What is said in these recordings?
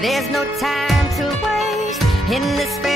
There's no time to waste in this. space.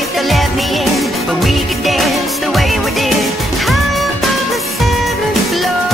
if they let me in, but we could dance the way we did. High above the seventh floor.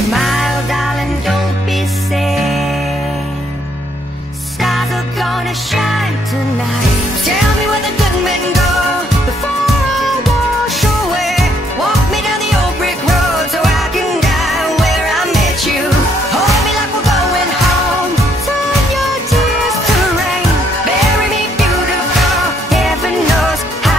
Smile, darling, don't be sad. Stars are gonna shine tonight.